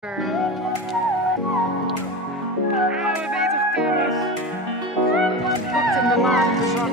Weten toch kamers. De lage zak.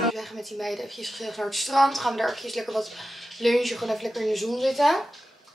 Lekker. Met die meiden eventjes gezellig naar het strand. Gaan we daar eventjes lekker wat lunchen. Gewoon even lekker in de zon zitten.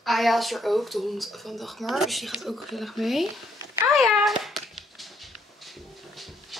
Aya is er ook, de hond van Dagmar. Dus die gaat ook gezellig mee. Aya!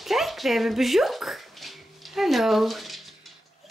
Kijk, we hebben bezoek. Hallo.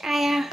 Aya.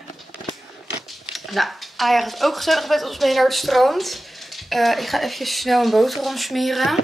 Nou, Aya gaat ook gezellig met ons mee naar het strand. Eh, ik ga even snel een boterham smeren.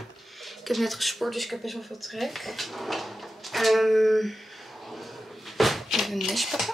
Ik heb net gesport, dus ik heb best wel veel trek. Ehm even een pakken.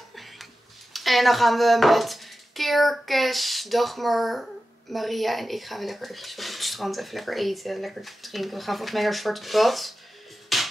En dan gaan we met Keer, Kes, Dagmar, Maria en ik gaan we lekker eventjes op het strand even lekker eten, lekker drinken. We gaan volgens mij naar Zwarte Pad.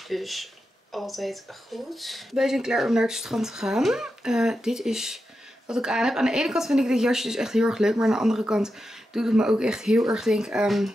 Dus altijd goed. Wij zijn klaar om naar het strand te gaan. Eh, dit is wat ik aan heb. Aan de ene kant vind ik dit jasje dus echt heel erg leuk. Maar aan de andere kant doet het me ook echt heel erg denken aan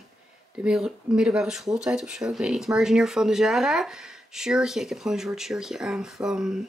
de middel- middelbare schooltijd of zo. Ik weet niet. Maar het is in ieder geval de Zara shirtje. Ik heb gewoon een soort shirtje aan van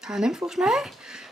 H&M volgens mij.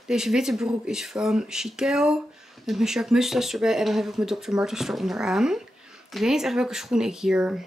Deze witte broek is van Chiquel. Met mijn Jacques Mustas erbij. En dan heb ik mijn Dr. Martens eronder aan. Ik weet niet echt welke schoen ik hier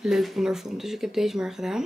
leuk onder vond. Dus ik heb deze maar gedaan.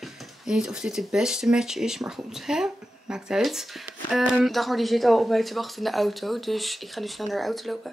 Ik weet niet of dit de beste match is. Maar goed, hè? Maakt uit. Ehm Dagmar die zit al op mij te wachten in de auto. Dus ik ga nu snel naar de auto lopen.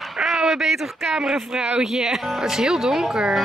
Oh, we ben je toch cameravrouwtje. Oh, het is heel donker.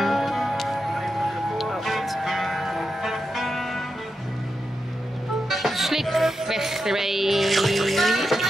Slik, weg ermee.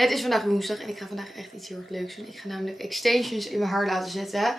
Het is vandaag woensdag en ik ga vandaag echt iets heel erg leuks doen. Ik ga namelijk extensions in mijn haar laten zetten.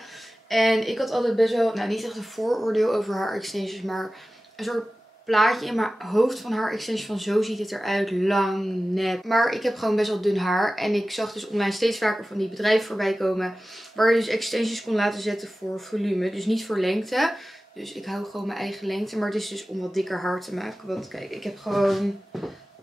En ik had altijd best wel, nou niet echt een vooroordeel over haar extensions, maar een soort plaatje in mijn hoofd van haar extensions van zo ziet het eruit, lang, nep. Maar ik heb gewoon best wel dun haar en ik zag dus online steeds vaker van die bedrijven voorbij komen waar je dus extensions kon laten zetten voor volume, dus niet voor lengte. Dus ik hou gewoon mijn eigen lengte, maar het is dus om wat dikker haar te maken. Want kijk, ik heb gewoon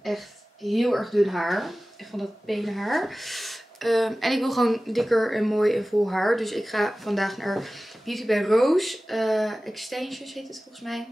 echt heel erg dun haar. Echt van dat pene haar. Ehm, en ik wil gewoon dikker en mooi en vol haar. Dus ik ga vandaag naar Beauty by Rose. eh, Extensions heet het volgens mij.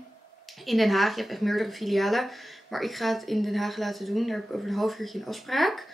In Den Haag. Je hebt echt meerdere filialen. Maar ik ga het in Den Haag laten doen. Daar heb ik over een half uurtje een afspraak.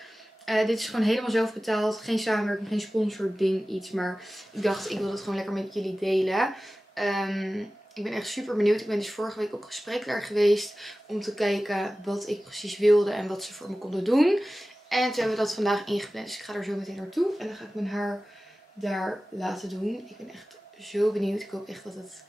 Eh, dit is gewoon helemaal zelf betaald. Geen samenwerking, geen sponsor ding, iets. Maar ik dacht, ik wil het gewoon lekker met jullie delen. Ehm, ik ben echt super benieuwd. Ik ben dus vorige week op gesprek daar geweest. Om te kijken wat ik precies wilde en wat ze voor me konden doen. En toen hebben we dat vandaag ingepland. Dus ik ga er zo meteen naartoe. En dan ga ik mijn haar daar laten doen. Ik ben echt zo benieuwd. Ik hoop echt dat het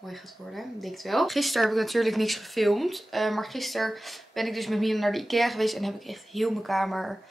mooi gaat worden. Ik denk het wel. Gisteren heb ik natuurlijk niks gefilmd. eh, maar gisteren ben ik dus met Milan naar de Ikea geweest. En heb ik echt heel mijn kamer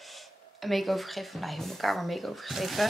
een make-over gegeven. Nou, heel mijn kamer make-over gegeven.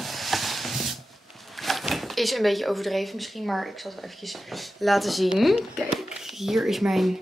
Is een beetje overdreven misschien. Maar ik zal het wel eventjes laten zien. Kijk, hier is mijn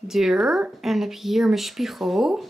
deur. En heb je hier mijn spiegel.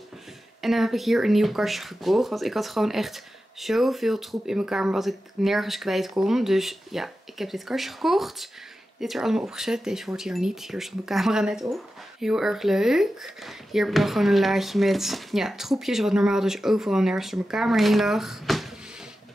En dan heb ik hier een nieuw kastje gekocht. Want ik had gewoon echt zoveel troep in mijn kamer wat ik nergens kwijt kon. Dus ja, ik heb dit kastje gekocht. Dit er allemaal opgezet. Deze hoort hier niet. Hier stond mijn camera net op. Heel erg leuk. Hier heb ik dan gewoon een laadje met ja, troepjes. Wat normaal dus overal nergens door mijn kamer heen lag.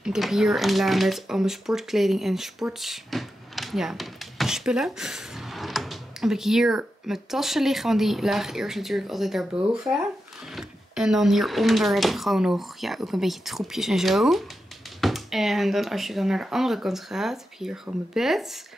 Ik heb hier een la met al mijn sportkleding en sports ja, spullen. Heb ik hier mijn tassen liggen. Want die lagen eerst natuurlijk altijd daarboven. En dan hieronder heb ik gewoon nog ja, ook een beetje troepjes en zo. En dan als je dan naar de andere kant gaat, heb je hier gewoon mijn bed.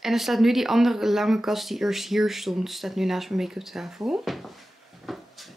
En dan staat nu die andere lange kast die eerst hier stond, staat nu naast mijn make-up tafel.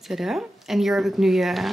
Tada. En hier heb ik nu, eh,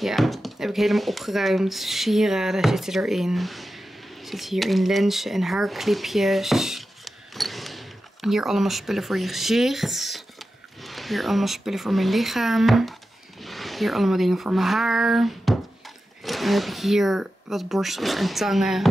ja, heb ik helemaal opgeruimd. Sieraden zitten erin. Zitten hierin lenzen en haarclipjes. Hier allemaal spullen voor je gezicht. Hier allemaal spullen voor mijn lichaam. Hier allemaal dingen voor mijn haar. En dan heb ik hier wat borstels en tangen.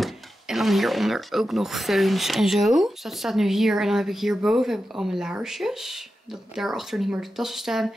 En dan hieronder ook nog feuns en zo. Dus dat staat nu hier. En dan heb ik hierboven heb ik al mijn laarsjes. Dat daarachter niet meer de tassen staan.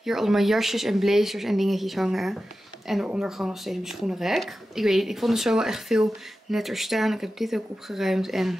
Hier allemaal jasjes en blazers en dingetjes hangen. En eronder gewoon nog steeds mijn schoenenrek. Ik weet niet, ik vond het zo wel echt veel netter staan. Ik heb dit ook opgeruimd en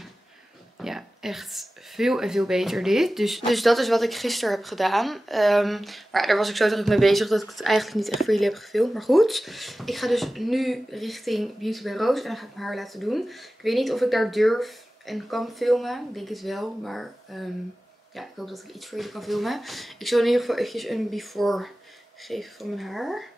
ja, echt veel en veel beter dit. Dus, dus dat is wat ik gisteren heb gedaan. Ehm, maar daar was ik zo druk mee bezig dat ik het eigenlijk niet echt voor jullie heb gefilmd. Maar goed, ik ga dus nu richting Beauty by Rose en dan ga ik mijn haar laten doen. Ik weet niet of ik daar durf en kan filmen. Ik denk het wel, maar ehm, ja, ik hoop dat ik iets voor jullie kan filmen. Ik zal in ieder geval eventjes een before geven van mijn haar.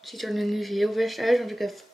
Het ziet er nu niet heel best uit, want ik heb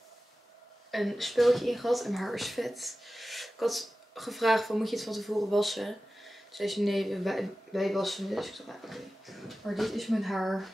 een speldje in gehad en mijn haar is vet. Ik had gevraagd van moet je het van tevoren wassen? Toen zei ze nee, wij, wassen. Dus ik dacht, oké. Maar dit is mijn haar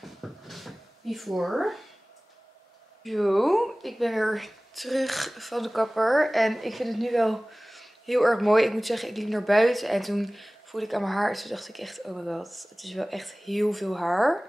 before. Zo, ik ben weer terug van de kapper. En ik vind het nu wel heel erg mooi. Ik moet zeggen, ik liep naar buiten en toen voelde ik aan mijn haar. En toen dacht ik echt, oh my god, het is wel echt heel veel haar.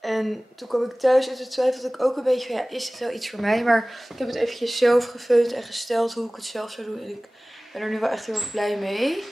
En toen kwam ik thuis en toen twijfelde ik ook een beetje van, ja, is dit wel iets voor mij? Maar ik heb het eventjes zelf gefeund en gesteld hoe ik het zelf zou doen. En ik ben er nu wel echt heel erg blij mee.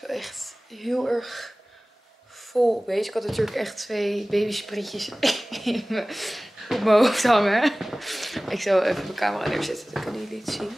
Zo echt heel erg vol bezig. Ik had natuurlijk echt twee babyspritjes in mijn, op mijn hoofd hangen. Ik zal even mijn camera neerzetten, dan kan jullie het zien.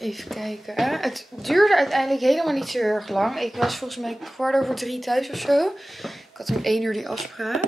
Even kijken. Het duurde uiteindelijk helemaal niet zo erg lang. Ik was volgens mij kwart over drie thuis of zo. Ik had om één uur die afspraak.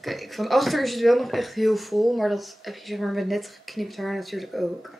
Kijk, van achter is het wel nog echt heel vol. Maar dat heb je zeg maar met net geknipt haar natuurlijk ook.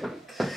Kijk.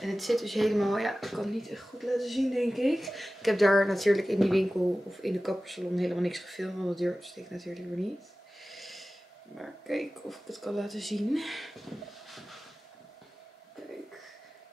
En het zit dus helemaal, ja, ik kan het niet echt goed laten zien denk ik. Ik heb daar natuurlijk in die winkel of in de kappersalon helemaal niks gefilmd. Want dat deur steekt natuurlijk weer niet. Maar kijk of ik het kan laten zien. Kijk.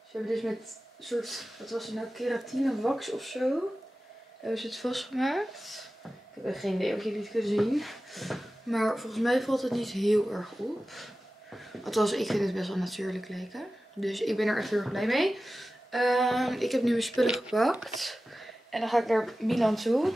Ze hebben dus met soort, wat was het nou, keratine wax of zo. Hebben ze het vastgemaakt. Ik heb geen idee of jullie het kunnen zien. Maar volgens mij valt het niet heel erg op. Althans, ik vind het best wel natuurlijk lijken. Dus ik ben er echt heel erg blij mee. Ehm, ik heb nu mijn spullen gepakt. En dan ga ik naar Milan toe. Dan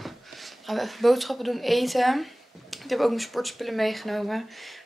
gaan we even boodschappen doen, eten. Ik heb ook mijn sportspullen meegenomen.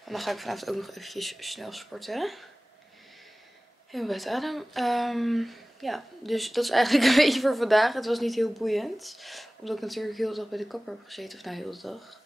En dan ga ik vanavond ook nog eventjes snel sporten. Heel wet adem. Ehm, ja, dus dat is eigenlijk een beetje voor vandaag. Het was niet heel boeiend. Omdat ik natuurlijk heel de dag bij de kapper heb gezeten. Of nou, heel de dag.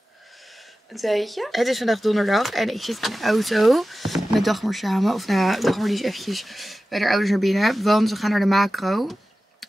Een tijdje. Het is vandaag donderdag en ik zit in de auto met Dagmar samen. Of nou, Dagmar die is eventjes bij haar ouders naar binnen. Want we gaan naar de macro.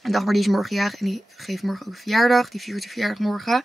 En Dagmar die is morgen jarig en die geeft morgen ook een verjaardag. Die viert de verjaardag morgen.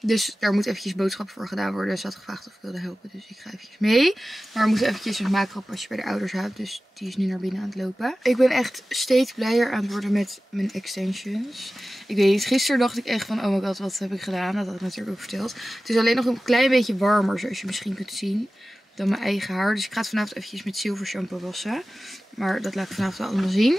Dus daar moet eventjes boodschappen voor gedaan worden. Ze had gevraagd of ik wilde helpen, dus ik ga eventjes mee. Maar we moeten eventjes een macropasje bij de ouders houden. Dus die is nu naar binnen aan het lopen. Ik ben echt steeds blijer aan het worden met mijn extensions. Ik weet niet, gisteren dacht ik echt van, oh my god, wat heb ik gedaan? Dat had ik natuurlijk ook verteld. Het is alleen nog een klein beetje warmer, zoals je misschien kunt zien, dan mijn eigen haar. Dus ik ga het vanavond eventjes met zilver shampoo wassen. Maar dat laat ik vanavond wel allemaal zien.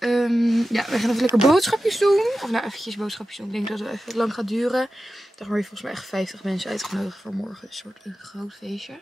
Um, ja, we gaan even lekker boodschapjes doen. Of nou, eventjes boodschapjes doen. Ik denk dat het even lang gaat duren. Daar je volgens mij echt 50 mensen uitgenodigd voor morgen. Een soort een groot feestje.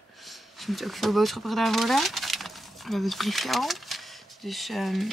Dus er moeten ook veel boodschappen gedaan worden. We hebben het briefje al. Dus um...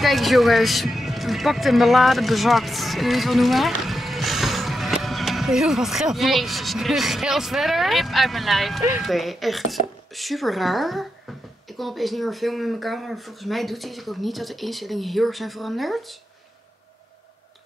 kijk eens jongens. Bepakt en beladen, bezakt. Hoe je het wel noemen. Heel wat geld. Jezus Geld verder. Rip uit mijn lijf. Nee, echt super raar. Ik kon opeens niet meer filmen met mijn camera. Maar volgens mij doet hij het ook niet dat de instellingen heel erg zijn veranderd.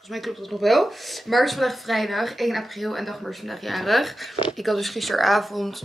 Volgens mij klopt dat nog wel. Maar het is vandaag vrijdag, 1 april en Dagmar is vandaag jarig. Ik had dus gisteravond,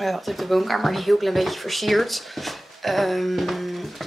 uh, had ik de woonkamer een heel klein beetje versierd. Um,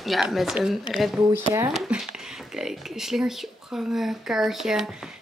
ja, met een Red Bulltje. Kijk, een slingertje opgehangen, kaartje.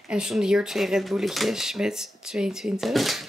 En stonden hier twee Red Bulletjes met 22.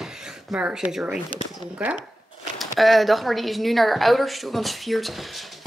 Maar ze heeft er wel eentje opgedronken. Uh, Dagmar die is nu naar haar ouders toe, want ze viert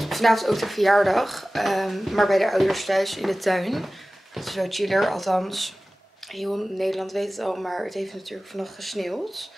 vanavond ook de verjaardag. Um, maar bij de ouders thuis in de tuin. Dat is wel chiller, althans. Heel Nederland weet het al, maar het heeft natuurlijk vannacht gesneeuwd.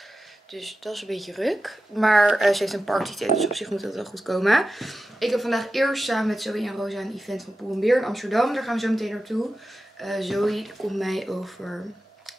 Dus dat is een beetje ruk. Maar uh, ze heeft een party tent, dus op zich moet dat wel goed komen. Ik heb vandaag eerst samen met Zoe en Rosa een event van Poel en Beer in Amsterdam. Daar gaan we zo meteen naartoe. Uh, Zoe komt mij over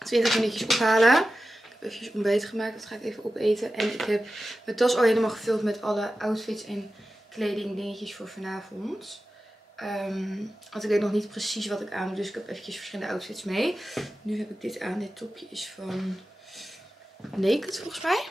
20 minuutjes ophalen. Ik heb even ontbijt gemaakt, dat ga ik even opeten. En ik heb mijn tas al helemaal gevuld met alle outfits en kleding dingetjes voor vanavond. Um, want ik weet nog niet precies wat ik aan doe. Dus ik heb eventjes verschillende outfits mee. Nu heb ik dit aan. Dit topje is van Naked volgens mij.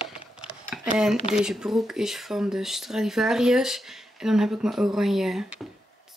En deze broek is van de Stradivarius. En dan heb ik mijn oranje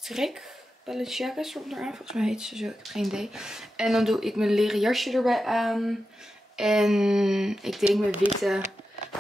trek. Balenciaga stond eraan. Volgens mij heet ze zo. Ik heb geen idee. En dan doe ik mijn leren jasje erbij aan. En ik denk mijn witte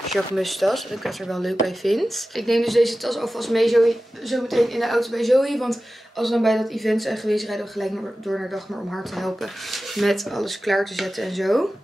Jacques tas. Dat ik dat er wel leuk bij vind. Ik neem dus deze tas alvast mee zo, zo meteen in de auto bij Zoe. Want als we dan bij dat event zijn geweest, rijden we gelijk door naar Dagmar om haar te helpen met alles klaar te zetten en zo.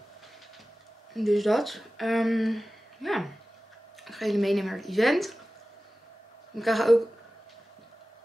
Dus dat. Um, ja. Ik ga jullie meenemen naar het event. We krijgen ook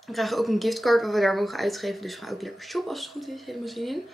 We krijgen ook een giftcard waar we daar mogen uitgeven. Dus we gaan ook lekker shoppen als het goed is. Helemaal zin in.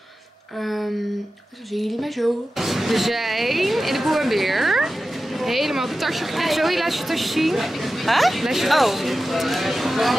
Um, dus dan zien jullie mij zo. We zijn in de Boer en Beer. Helemaal tasje gekregen. Zoe, laat je tasje zien. Huh? Laat je Oh,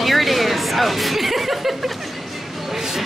here it is. Oh.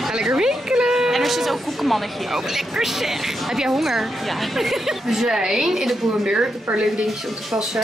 Ga lekker winkelen. En er zit ook koekenmannetje. Ook lekker zeg. Heb jij honger? Ja. We zijn in de Boer en Beer. Ik heb een paar leuke dingetjes om te passen.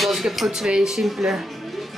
Zoals ik heb gewoon twee simpele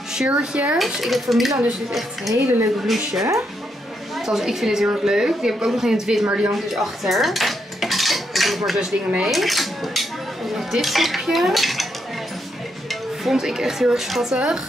shirtjes. Ik heb voor Milan dus dit echt een hele leuke blouseje. Althans, ik vind het heel erg leuk. Die heb ik ook nog in het wit, maar die hangt dus achter. Er heb ik maar zes dingen mee. Dit topje. Vond ik echt heel erg schattig.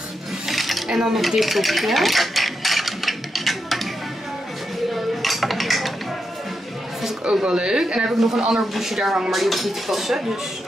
En dan nog dit topje. Vond ik ook wel leuk. En dan heb ik nog een ander blouseje daar hangen, maar die hoeft niet te passen. Dus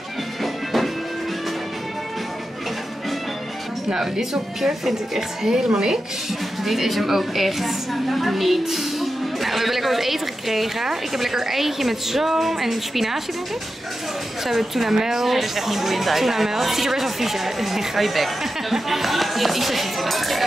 Nou, dit topje vind ik echt helemaal niks. Dit is hem ook echt niet. We hebben lekker wat eten gekregen. Ik heb lekker eitje met zoom en spinazie, denk ik. Dus hebben we tuna melk. Dat is echt niet boeiend uit. Tuna melk. Ziet er best wel vies uit. Ga je bek.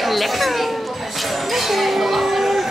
Er lekker.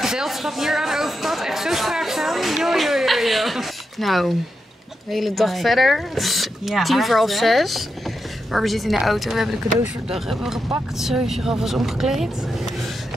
Gezelschap hier aan de overkant. Echt zo spraakzaam. Jo, jo, jo, jo. Nou, de hele dag verder. Het is Ja, tien voor half zes. Maar we zitten in de auto. We hebben de cadeaus voor de dag hebben we gepakt. Zo is zich alvast omgekleed.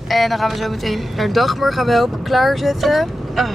En dan gaan we zo meteen naar Dagmar gaan we helpen klaarzetten. Ah,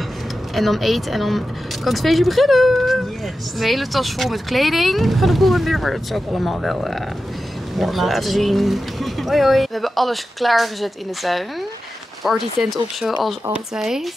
En dan eten en dan kan het feestje beginnen. yes. Een hele tas vol met kleding van de boel en weer. Maar dat zal ik allemaal wel eh, morgen Laten laten zien. hoi hoi. We hebben alles klaargezet in de tuin. Partytent op zoals altijd.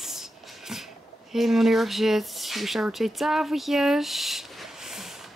Helemaal neergezet. Hier staan er twee tafeltjes.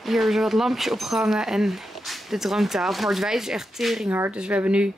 Hier is er wat lampjes opgehangen en de dranktafel. Maar het wijd is echt teringhard. Dus we hebben nu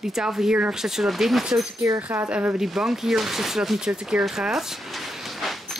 die tafel hier neergezet zodat dit niet zo tekeer gaat. En we hebben die bank hier gezet zodat het niet zo tekeer gaat.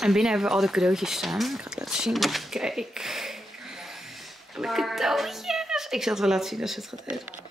En binnen hebben we al de cadeautjes staan. Ik ga het laten zien. Kijk. De cadeautjes. Ik zal het wel laten zien als het gaat uitpakken.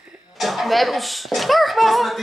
We hebben ons klaargemaakt.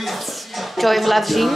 Ik zal even laten zien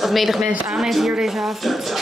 wat menig mensen aan heeft hier deze avond.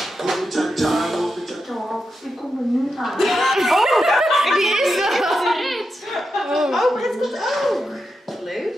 Oh, wie is dat? Oh, het komt ook.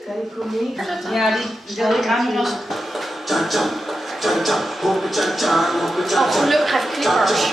Leuk. Ja, die wil ik aan als... Oh, gelukkig heeft knippers.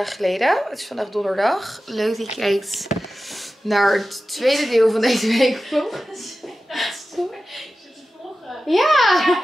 dagen geleden. Het is vandaag donderdag. Leuk dat je kijkt naar het tweede deel van deze week. Ja!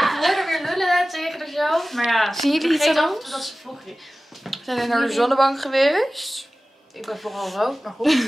Ik hoorde weer lullen tegen zichzelf. Maar ja, Zien jullie iets aan ons? toe dat ze vloggen. We zijn naar de zonnebank geweest. Ik ben vooral rood, maar goed.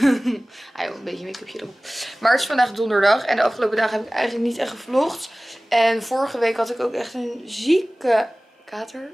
Ah, joh, een beetje make-upje erop. Maar het is vandaag donderdag. En de afgelopen dagen heb ik eigenlijk niet echt gevlogd. En vorige week had ik ook echt een zieke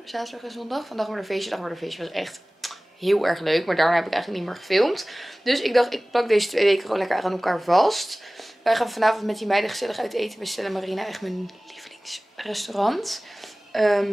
Zaterdag en zondag. Vandaag maar een feestje. Dag maar een feestje was echt heel erg leuk. Maar daarna heb ik eigenlijk niet meer gefilmd. Dus ik dacht, ik plak deze twee weken gewoon lekker aan elkaar vast. Wij gaan vanavond met die meiden gezellig uit eten bij Stella Marina. Echt mijn lievelingsrestaurant.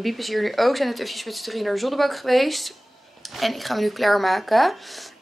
Biep is hier nu ook. Zijn het eventjes met z'n drieën naar de zonnebank geweest. En ik ga me nu klaarmaken.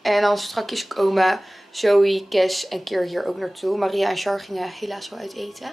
En dan straks komen Zoe, Kes en Keer hier ook naartoe. Maria en Char gingen helaas wel uit eten.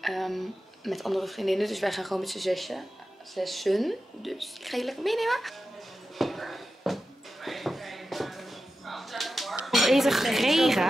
Ehm, met andere vriendinnen. Dus wij gaan gewoon met z'n zessen. Zessen. Dus ik ga je lekker meenemen. Eten gekregen.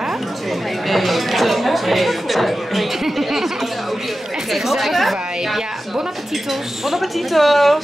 Echt een gezellige vibe. Ja, bon appetitos. Bon appetito.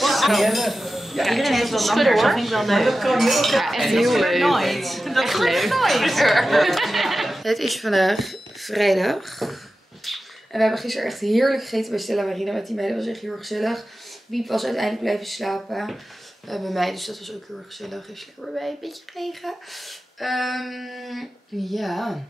Ja, iedereen heeft wel schudden hoor. Dat vind ik wel leuk. Ja, echt heel leuk. Nooit. Dat gebeurt nooit. Het is vandaag vrijdag. En we hebben gisteren echt heerlijk gegeten bij Stella Marina. Met die meiden was echt heel erg gezellig. Wiep was uiteindelijk blijven slapen eh, bij mij. Dus dat was ook heel erg gezellig. Is lekker bij een beetje gelegen. Ehm, ja.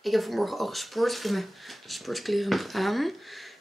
Ik heb vanmorgen al gesport. Ik heb mijn sportkleren nog aan.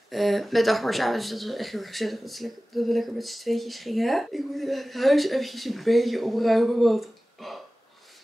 Eh, met Dagmar samen. Dus dat was echt heel erg gezellig. Dat, is lekker, dat we lekker met z'n tweetjes gingen. Ik moet het huis eventjes een beetje opruimen. Want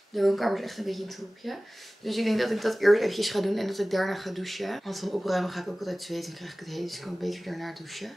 De woonkamer is echt een beetje een troepje. Dus ik denk dat ik dat eerst eventjes ga doen en dat ik daarna ga douchen. Want van opruimen ga ik ook altijd zweten en krijg ik het heet. Dus ik kan beter daarna douchen.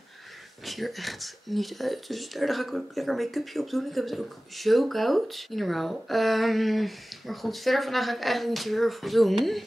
Ik zie er echt niet uit. Dus daarna ga ik ook lekker make-upje op doen. Ik heb het ook zo koud. Niet normaal. Ehm, maar goed, verder vandaag ga ik eigenlijk niet zo heel veel doen.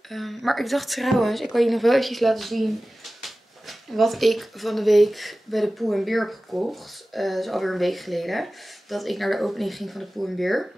Ehm, maar ik dacht trouwens, ik kan je nog wel eventjes laten zien wat ik van de week bij de Poel en Beer heb gekocht. Uh, dat is alweer een week geleden. Dat ik naar de opening ging van de Poel en Beer.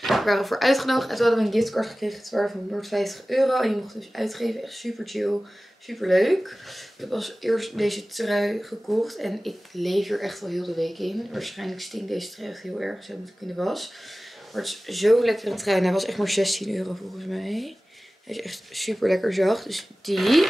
We waren voor uitgenodigd en toen hadden we een giftcard gekregen. Het waren van 150 euro. En die mochten dus uitgeven. Echt super chill. Super leuk. Ik heb als eerst deze trui gekocht. En ik leef hier echt wel heel de week in. Waarschijnlijk stinkt deze trui echt heel erg. Zo moet ik in de was. Maar het is zo'n lekkere trui. En hij was echt maar 16 euro volgens mij. Hij is echt super lekker zacht. Dus die.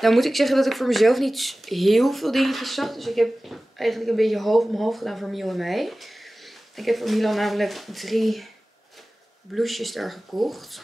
Nou moet ik zeggen dat ik voor mezelf niet heel veel dingetjes zag. Dus ik heb eigenlijk een beetje half om half gedaan voor Miel en mij. Ik heb voor Milan namelijk drie blouses daar gekocht.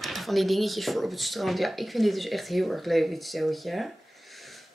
Van die dingetjes voor op het strand. Ja, ik vind dit dus echt heel erg leuk, dit steltje.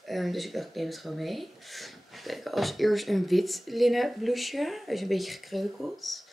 Um, dus ik dacht, neem het gewoon mee. Kijk, als eerst een wit linnen blouseje. Hij is een beetje gekreukeld.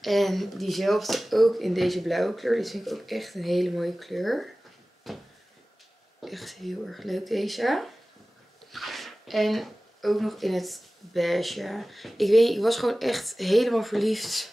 En diezelfde ook in deze blauwe kleur. Dit vind ik ook echt een hele mooie kleur. Echt heel erg leuk deze. En ook nog in het beige. Ik weet ik was gewoon echt helemaal verliefd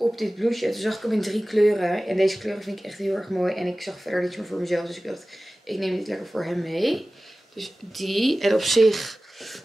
op dit blouseje. En toen zag ik hem in drie kleuren. En deze kleuren vind ik echt heel erg mooi. En ik zag verder niets meer voor mezelf. Dus ik dacht, ik neem dit lekker voor hem mee. Dus die. En op zich,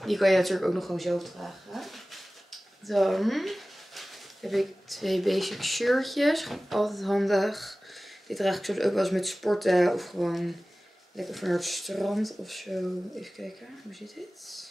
die kan je natuurlijk ook nog gewoon zelf dragen. Dan heb ik twee basic shirtjes. Altijd handig. Dit draag ik soms ook wel eens met sporten. Of gewoon lekker voor naar het strand of zo. Even kijken, hoe zit dit?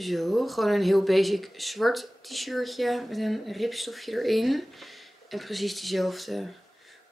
Zo, gewoon een heel basic zwart t-shirtje met een ripstofje erin. En precies diezelfde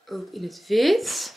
ook in het wit.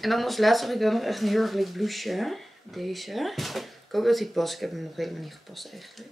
En dan als laatste heb ik dan nog echt een heel erg leuk blouseje. Deze. Ik hoop dat die past. Ik heb hem nog helemaal niet gepast eigenlijk.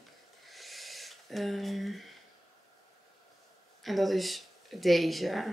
Um, en dat is deze.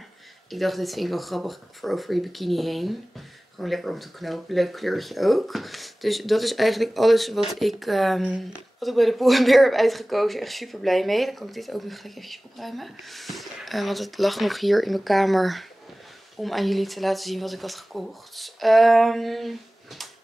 Ik dacht, dit vind ik wel grappig voor over je bikini heen. Gewoon lekker om te knopen. Leuk kleurtje ook. Dus dat is eigenlijk alles wat ik, um, wat ik bij de Pool Beer heb uitgekozen. Echt super blij mee. Dan kan ik dit ook nog gelijk eventjes opruimen. Uh, want het lag nog hier in mijn kamer om aan jullie te laten zien wat ik had gekocht. Um,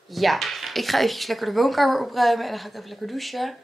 ja, ik ga eventjes lekker de woonkamer opruimen. En dan ga ik even lekker douchen.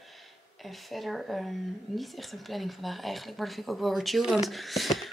En verder um, niet echt een planning vandaag eigenlijk. Maar dat vind ik ook wel weer chill. Want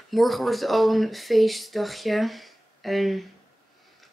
morgen wordt het al een feestdagje. En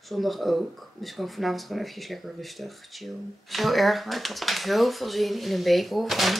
zondag ook. Dus kan ik vanavond gewoon eventjes lekker rustig chill. Zo erg, maar ik had zoveel zin in een bagel van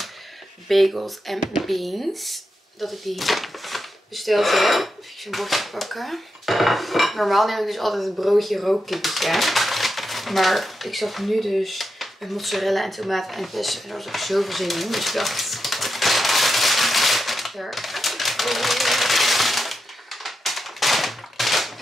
Bagels and Beans. Dat ik die besteld heb. Even een bordje pakken. Normaal neem ik dus altijd een broodje rookkippetje. Maar ik zag nu dus met mozzarella en tomaten en pesto. En daar had ik zoveel zin in. Dus ik dacht... Daar.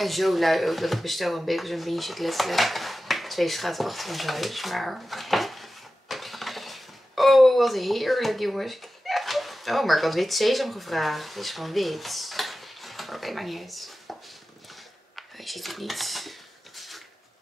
En zo lui ook dat ik bestel een bagels en beans. Letterlijk twee straten achter ons huis. Maar... Oh, wat heerlijk jongens. Oh, maar ik had wit sesam gevraagd. Het is gewoon wit. Oké, okay, maar niet uit. Hij ziet het niet.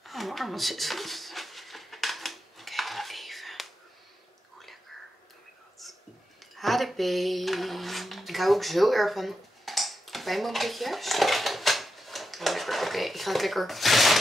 Oh, mijn arm zit vast. HDP. Ik hou ook zo erg van pijnboompitjes. Lekker. Oké, ik ga het lekker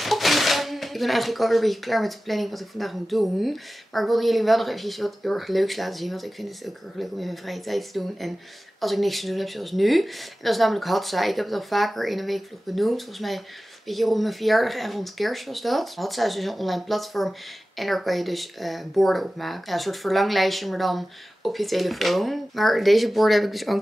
opeten. Ik ben eigenlijk alweer een beetje klaar met de planning wat ik vandaag moet doen. Maar ik wilde jullie wel nog eventjes wat heel erg leuks laten zien. Want ik vind het ook heel erg leuk om in mijn vrije tijd te doen. En als ik niks te doen heb zoals nu. En dat is namelijk Hatsa. Ik heb het al vaker in een weekvlog benoemd. Volgens mij een beetje rond mijn verjaardag en rond kerst was dat. Hatsa is dus een online platform. En daar kan je dus uh, borden op maken. Ja, een soort verlanglijstje, maar dan op je telefoon. Maar deze borden heb ik dus al een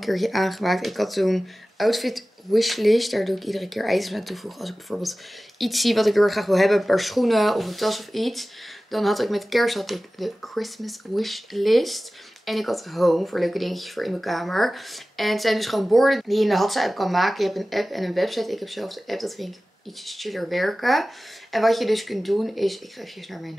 keertje aangemaakt. Ik had toen outfit wishlist. Daar doe ik iedere keer items aan toevoegen. Als ik bijvoorbeeld iets zie wat ik heel erg graag wil hebben. Een paar schoenen of een tas of iets. Dan had ik met kerst had ik de Christmas wishlist. En ik had home voor leuke dingetjes voor in mijn kamer. En het zijn dus gewoon borden die je in de Hatsa app kan maken. Je hebt een app en een website. Ik heb zelf de app. Dat vind ik iets chiller werken. En wat je dus kunt doen is, ik ga even naar mijn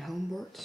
homeboard.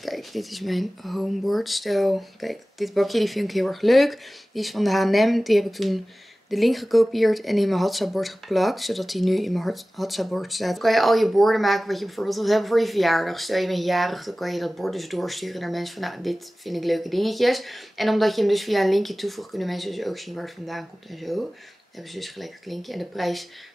Kijk, dit is mijn homeboard. Stel, kijk, dit bakje die vind ik heel erg leuk. Die is van de H&M. Die heb ik toen de link gekopieerd en in mijn Hatsa-bord geplakt. Zodat die nu in mijn Hatsa-bord staat. Dan kan je al je borden maken wat je bijvoorbeeld wilt hebben voor je verjaardag. Stel je bent jarig, dan kan je dat bord dus doorsturen naar mensen van nou, dit vind ik leuke dingetjes. En omdat je hem dus via een linkje toevoegt, kunnen mensen dus ook zien waar het vandaan komt en zo. Dan hebben ze dus gelijk het linkje. En de prijs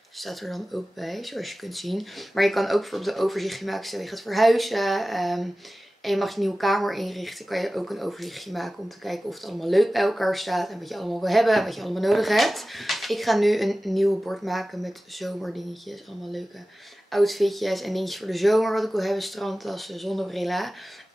staat er dan ook bij, zoals je kunt zien. Maar je kan ook bijvoorbeeld een overzichtje maken, stel je gaat verhuizen... Ehm, en je mag je nieuwe kamer inrichten, kan je ook een overzichtje maken om te kijken of het allemaal leuk bij elkaar staat. En wat je allemaal wil hebben en wat je allemaal nodig hebt. Ik ga nu een nieuw bord maken met zomerdingetjes. Allemaal leuke outfitjes en dingetjes voor de zomer wat ik wil hebben. Strandtassen, zonnebrillen.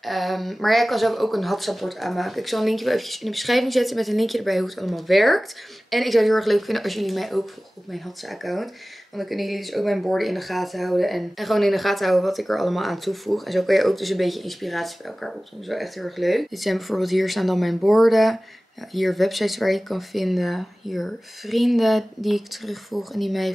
Um, maar jij kan zelf ook een hatsapport aanmaken. Ik zal een linkje even in de beschrijving zetten met een linkje erbij hoe het allemaal werkt. En ik zou het heel erg leuk vinden als jullie mij ook volgen op mijn Hatsa account. Want dan kunnen jullie dus ook mijn borden in de gaten houden. En, en gewoon in de gaten houden wat ik er allemaal aan toevoeg. En zo kan je ook dus een beetje inspiratie bij elkaar opdoen. Dat is wel echt heel erg leuk. Dit zijn bijvoorbeeld hier staan dan mijn borden. Hier websites waar je kan vinden. Hier vrienden die ik terugvoeg en die mij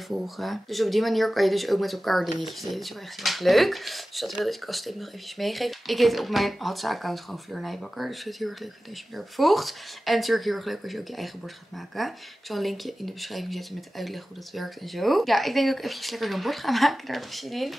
volgen. Dus op die manier kan je dus ook met elkaar dingetjes delen. Dat is echt heel erg leuk. Dus dat wil ik als tip nog eventjes meegeven. Ik heet op mijn Hatsa-account gewoon Fleur Nijbakker. Dus ik het heel erg leuk als je me daarop volgt. En natuurlijk heel erg leuk als je ook je eigen bord gaat maken. Ik zal een linkje in de beschrijving zetten met de uitleg hoe dat werkt en zo. Ja, ik denk ik eventjes lekker zo'n bord ga maken. Daar heb ik zin in.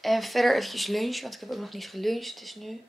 En verder eventjes lunchen, want ik heb ook nog niet geluncht. Het is nu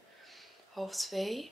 half twee.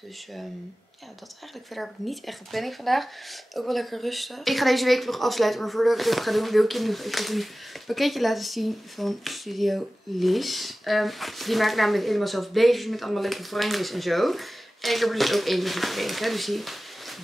Dus... Um, ja, dat eigenlijk. Verder heb ik niet echt een planning vandaag. Ook wel lekker rustig. Ik ga deze week nog afsluiten. Maar voordat ik dat ga doen, wil ik je nog even een pakketje laten zien van Studio Liz. Um, die maakt namelijk helemaal zelf blazers met allemaal leuke franjes en zo. En ik heb er dus ook eentje gekregen. Dus die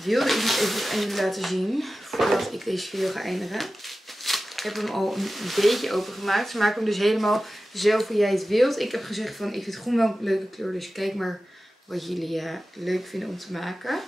wilde ik nog even aan jullie laten zien. Voordat ik deze video ga eindigen. Ik heb hem al een beetje opengemaakt. Ze maken hem dus helemaal zelf hoe jij het wilt. Ik heb gezegd van ik vind groen wel een leuke kleur. Dus kijk maar wat jullie uh, leuk vinden om te maken.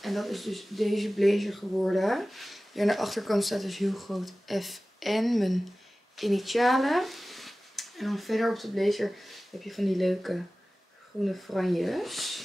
En dat is dus deze blazer geworden. Ja, aan de achterkant staat dus heel groot FN, mijn initialen. En dan verder op de blazer heb je van die leuke groene franjes.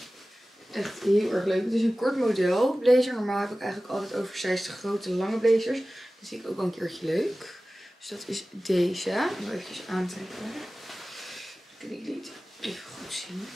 Echt heel erg leuk. Het is een kort model blazer. Normaal heb ik eigenlijk altijd oversized grote lange blazers. Dat vind ik ook wel een keertje leuk. Dus dat is deze. Ik wil even aantrekken. Dan kunnen jullie het even goed zien.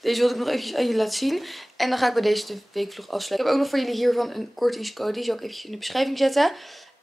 Deze wilde ik nog eventjes aan jullie laten zien. En dan ga ik bij deze de weekvlog afsluiten. Ik heb ook nog voor jullie hiervan een kortingscode. Die zal ik eventjes in de beschrijving zetten.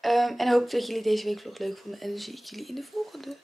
Um, en hoop dat jullie deze weekvlog leuk vonden. En dan zie ik jullie in de volgende.